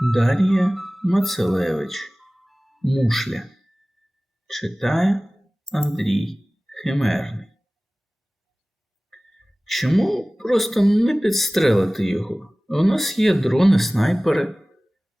Дар'я Мацелевич Мушля Читає Андрій Химерний. Чому просто не підстрелити його? У нас є дрони-снайпери.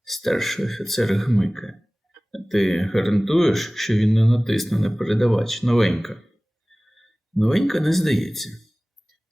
Старший офіцер гмикає. Ти гарантуєш, що він не натисне на передавач новенька? Новенька не здається.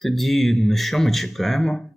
Тоді на що ми чекаємо?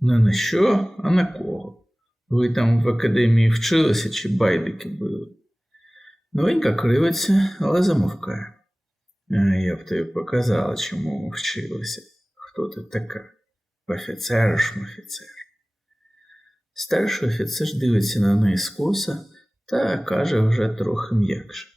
Не на що, а на кого? Ви там в академії вчилися чи байдики били? Новенька кривиться, але замовкає. А я б тобі показала, чому вчилися. Хто ти така? Офіцер ж офіцер. Старший офіцер дивиться на неї скоса та каже вже трохи м'якше.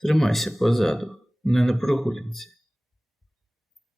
Тримайся позаду, не на прогулянці.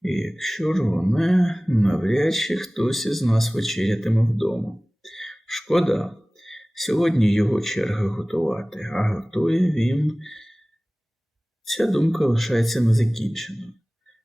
І якщо ж вони, навряд чи хтось із нас вечерятиме вдома. Шкода, сьогодні його черга готувати, а готує він. Ця думка лишається незакінченою.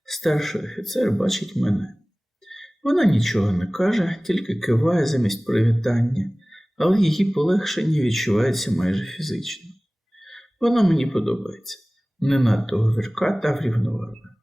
Старший офіцер бачить мене. Вона нічого не каже, тільки киває замість привітання, але її полегшення відчувається майже фізично. Вона мені подобається, не надто говірка та врівноважена.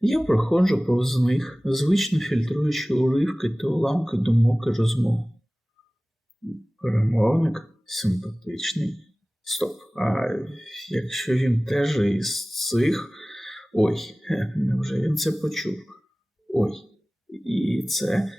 Я проходжу повз них, звично фільтруючи уривки та уламки думок і розмов. Перемовник симпатичний. Стоп, а якщо він теж із цих. Ой, е, невже він це почув? Ой, і це.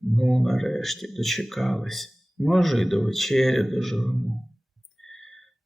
Ну, нарешті, дочекались. Може, і до вечері доживемо.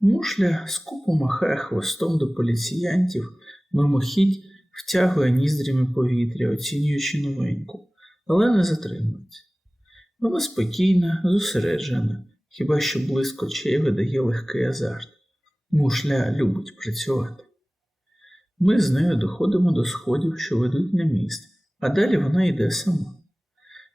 Мушля скупо махає хвостом до поліціянтів, мимохідь втягує ніздрями повітря, оцінюючи новеньку, але не затримується. Вона спокійна, зосереджена, хіба що близько очей видає легкий азарт. Мушля любить працювати. Ми з нею доходимо до сходів, що ведуть на міст, а далі вона йде сама.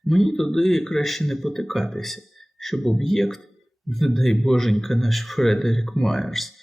Мені туди краще не потикатися, щоб об'єкт, не дай боженька наш Фредерік Майерс,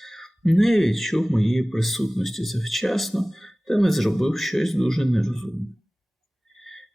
не відчув моєї присутності завчасно та не зробив щось дуже нерозумне.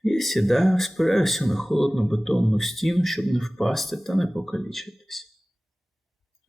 Я сідаю, спираюся на холодну бетонну стіну, щоб не впасти та не покалічитися.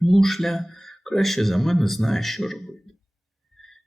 Мушля краще за мене знає, що робити.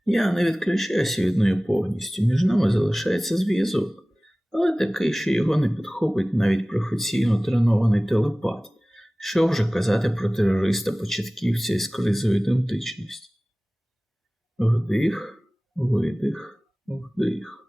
Я не відключаюся від неї повністю, між нами залишається зв'язок, але такий, що його не підхопить навіть професійно тренований телепат, що вже казати про терориста-початківця із кризою ідентичності. Вдих, видих, вдих.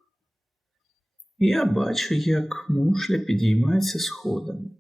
Я бачу, як мушля підіймається сходами.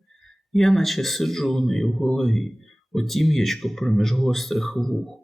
Я наче сиджу у неї в голові, отім'ячко проміж гострих вух.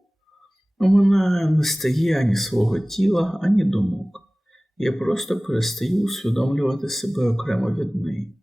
Вона не стає ані свого тіла, ані думок. Я просто перестаю усвідомлювати себе окремо від неї.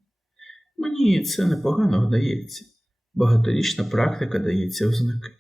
Мені це непогано вдається, багаторічна практика дається в знаки.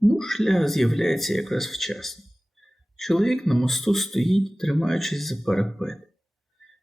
Мушля з'являється якраз вчасно. Чоловік на мосту стоїть, тримаючись за парапет.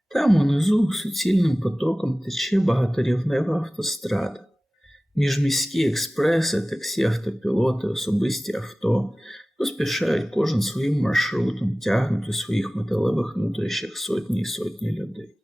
Там унизу суцільним потоком тече багаторівнева автострада. Міжміські експреси, таксі, автопілоти, особисті авто поспішають кожен своїм маршрутом, тягнуть у своїх металевих внутрішніх сотні і сотні людей.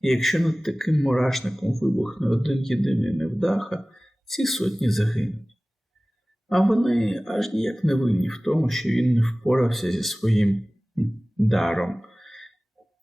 І якщо над таким мурашником вибухне один єдиний невдаха, ці сотні загинуть. А вони аж ніяк не винні в тому, що він не впорався зі своїм даром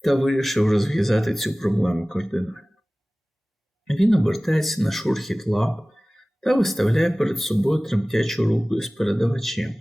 та вирішив розв'язати цю проблему кардинально. Він обертається на шурхіт лап та виставляє перед собою тремтячу руку з передавачем,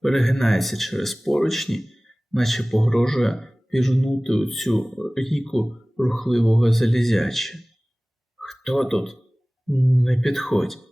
перегинається через поручні, наче погрожує пірнути у цю ріку рухливого залізяча. Хто тут? Не підходь.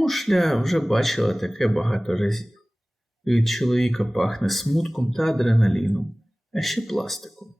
Мушля вже бачила таке багато разів. Від чоловіка пахне смутком та адреналіном, а ще пластиком.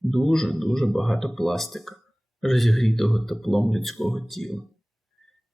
Дуже-дуже багато пластика розігрітого теплом людського тіла.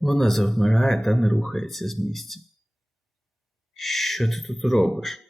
Вона завмирає та не рухається з місця. Що ти тут робиш?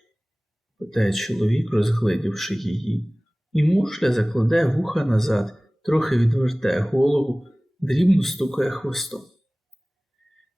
питає чоловік, розгледівши її, і мушля закладає вуха назад, трохи відвертає голову, дрібно стукає хвостом.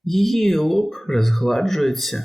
Її лоб розгладжується,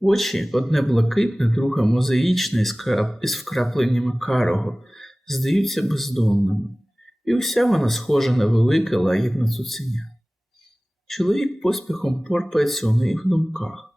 очі одне блакитне, друге мозаїчне із вкрапленнями карого, здаються бездонними і уся вона схожа на велике лагідне цуценя. Чоловік поспіхом порпається у неї в думках,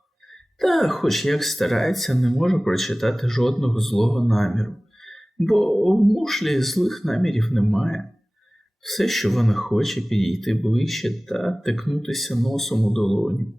та, хоч як старається, не може прочитати жодного злого наміру, бо в мушлі злих намірів немає. Все, що вона хоче, підійти ближче та тикнутися носом у долоню,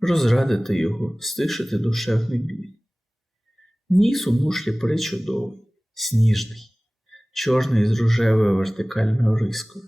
розрадити його, стишити душевний біль. Ніс у мушлі пречудовий, сніжний, чорний з рожевою вертикальною рискою.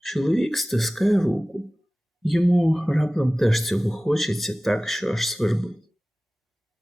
Чоловік стискає руку. Йому раптом теж цього хочеться так, що аж свербить.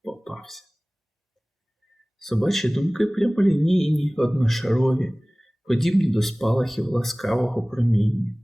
Попався. Собачі думки прямолінійні, одношарові, подібні до спалахів ласкавого проміння,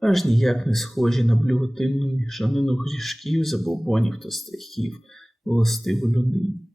аж ніяк не схожі на блювотинну мішанину грішків, забобонів та страхів, властиву людині.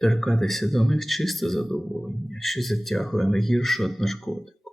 Торкатися до них чисте задоволення, що затягує на гіршу від наркотику.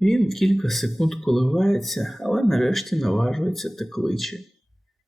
Він кілька секунд коливається, але нарешті наважується та кличе.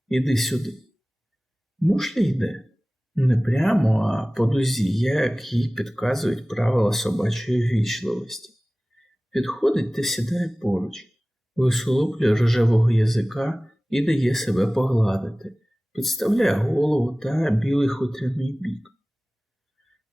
Іди сюди. Мушля йде не прямо, а по дузі, як їй підказують правила собачої вічливості. Підходить та сідає поруч, висолоплює рожевого язика і дає себе погладити, підставляє голову та білий хутряний бік.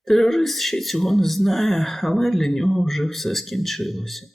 Терорист ще цього не знає, але для нього вже все скінчилося.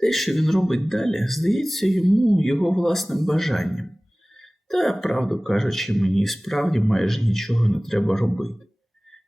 Те, що він робить далі, здається йому його власним бажанням. Та, правду кажучи, мені справді майже нічого не треба робити,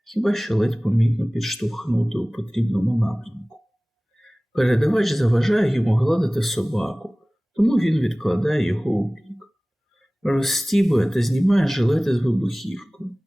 хіба що ледь помітно підштовхнути у потрібному напрямку. Передавач заважає йому гладити собаку, тому він відкладає його у бік, розстібує та знімає жилети з вибухівкою.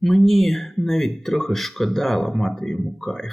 Мені навіть трохи шкода ламати йому кайф.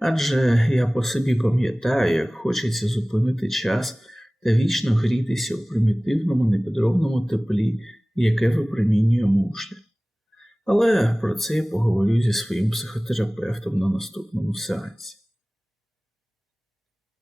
Адже я по собі пам'ятаю, як хочеться зупинити час та вічно грітися у примітивному непідробному теплі, яке випромінює мушля. Але про це я поговорю зі своїм психотерапевтом на наступному сеансі.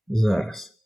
Зараз.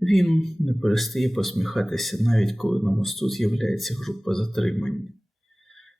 Він не перестає посміхатися навіть коли на мосту з'являється група затримання,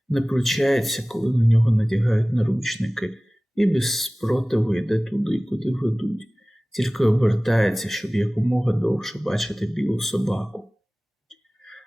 не пручається, коли на нього надягають наручники і без спротиву йде туди, куди ведуть, тільки обертається, щоб якомога довше бачити білу собаку.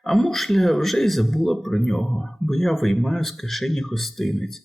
А мушля вже й забула про нього, бо я виймаю з кишені гостинець,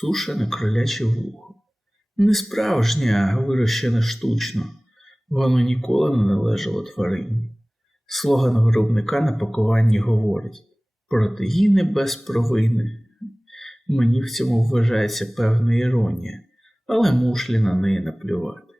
сушене кроляче вухо. Не справжнє, а вирощене штучно, воно ніколи не належало тварині. Слоган виробника на пакуванні говорить протеїни без провини, Мені в цьому вважається певна іронія, але мушлі на неї наплювати.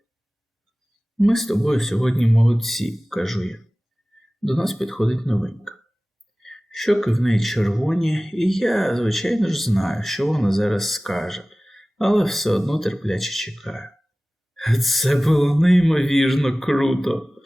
Ми з тобою сьогодні молодці, кажу я. До нас підходить новенька. Щоки в неї червоні, і я, звичайно ж, знаю, що вона зараз скаже, але все одно терпляче чекаю. Це було неймовірно круто.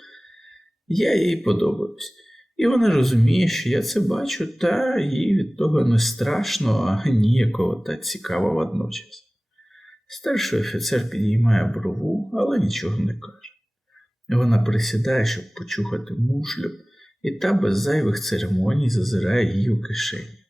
Я їй подобаюсь. І вона розуміє, що я це бачу, та їй від того не страшно, а ніякого та цікаво водночас. Старший офіцер підіймає брову, але нічого не каже. Вона присідає, щоб почухати мушлю, і та без зайвих церемоній зазирає її у кишені.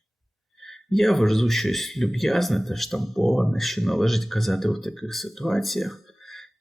Я верзу щось люб'язне та штамповане, що належить казати в таких ситуаціях,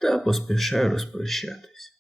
та поспішаю розпрощатися.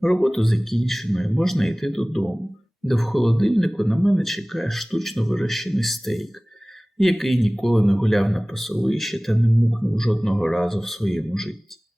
Роботу закінчено і можна йти додому, де в холодильнику на мене чекає штучно вирощений стейк, який ніколи не гуляв на пасовищі та не мукнув жодного разу в своєму житті.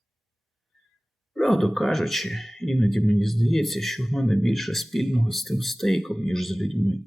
Правду кажучи, іноді мені здається, що в мене більше спільного з тим стейком, ніж з людьми,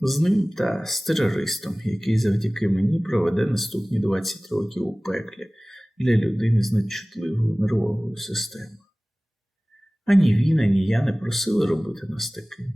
з ним та з терористом, який завдяки мені проведе наступні 20 років у пеклі для людини з надчутливою нервовою системою. Ані він, ані я не просили робити нас такими.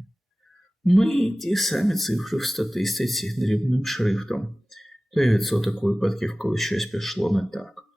Ми ті самі цифри в статистиці дрібним шрифтом, той відсоток випадків, коли щось пішло не так.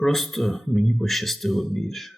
Просто мені пощастило більше.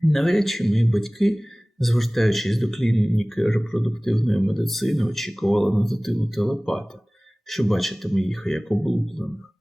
Навряд чи мої батьки, звертаючись до клініки репродуктивної медицини, очікували на дитину телепата, що бачитиме їх як облуплених.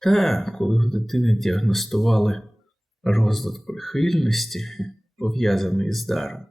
Та коли в дитини діагностували розлад прихильності, пов'язаний з даром,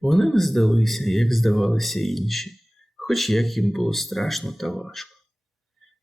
вони не здалися, як здавалися інші, хоч як їм було страшно та важко.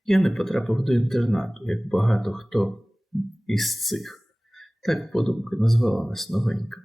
Я не потрапив до інтернату, як багато хто із цих. Так подумки назвала нас новенька.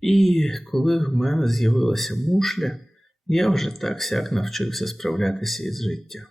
І коли в мене з'явилася мушля, я вже так сяк навчився справлятися із життям.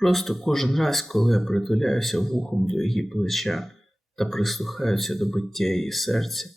Просто кожен раз, коли я притуляюся вухом до її плеча та прислухаюся до биття її серця,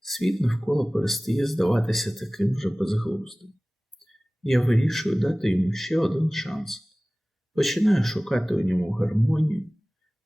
світ навколо перестає здаватися таким вже безглуздим. Я вирішую дати йому ще один шанс. Починаю шукати у ньому гармонію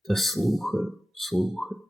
та слухаю, слухаю,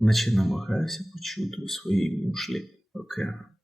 наче намагаюся почути у своїй мушлі океан.